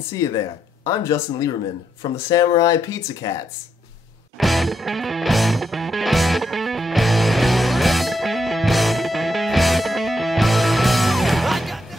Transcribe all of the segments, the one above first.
See you there. I'm Justin Lieberman from the Samurai Pizza Cats.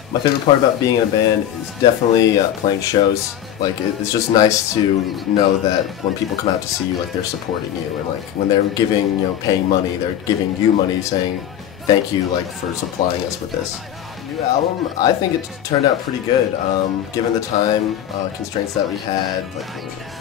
My favorite part about being in a band is definitely uh, playing shows. Like it's just nice to know that when people come out to see you, like they're supporting you, and like when they're giving, you know, paying money, they're giving you money, saying thank you, like for supplying us with this. New album, I think it turned out pretty good, um, given the time uh, constraints that we had, like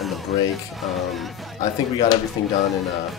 and the break. Um, I think we got everything done in a,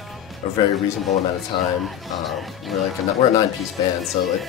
a very reasonable amount of time. Um, we're like a, we're a nine-piece band, so like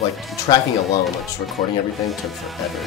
like tracking alone, like just recording everything took forever.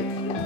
You did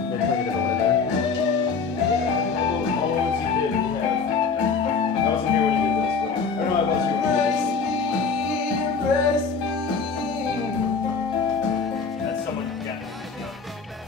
this. That's someone you got.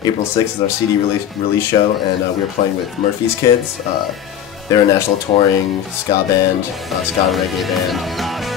April 6th is our CD release, release show, and uh, we are playing with Murphy's Kids. Uh, they're a national touring ska band, uh, ska reggae band.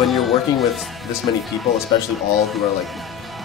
When you're working with this many people, especially all who are like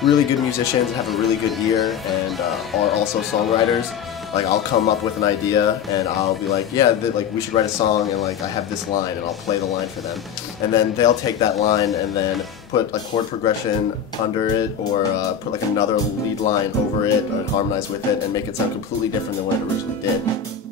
really good musicians, and have a really good ear, and uh, are also songwriters, like I'll come up with an idea and I'll be like, yeah, like we should write a song, and like I have this line, and I'll play the line for them, and then they'll take that line and then put a chord progression under it, or uh, put like another lead line over it, and harmonize with it, and make it sound completely different than what it originally did.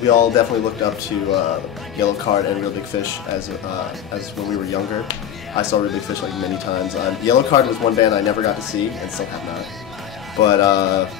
We all definitely looked up to uh, Yellowcard and Reel Big Fish as uh, as when we were younger. I saw Reel Big Fish like many times. Um, Yellowcard was one band I never got to see and still have not. But uh,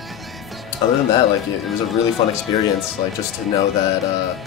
other than that, like it, it, was a really fun experience. Like just to know that uh,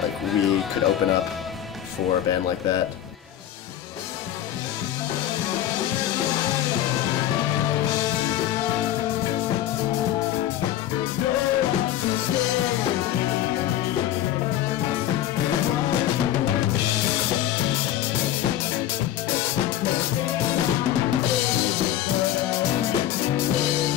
like we could open up for a band like that.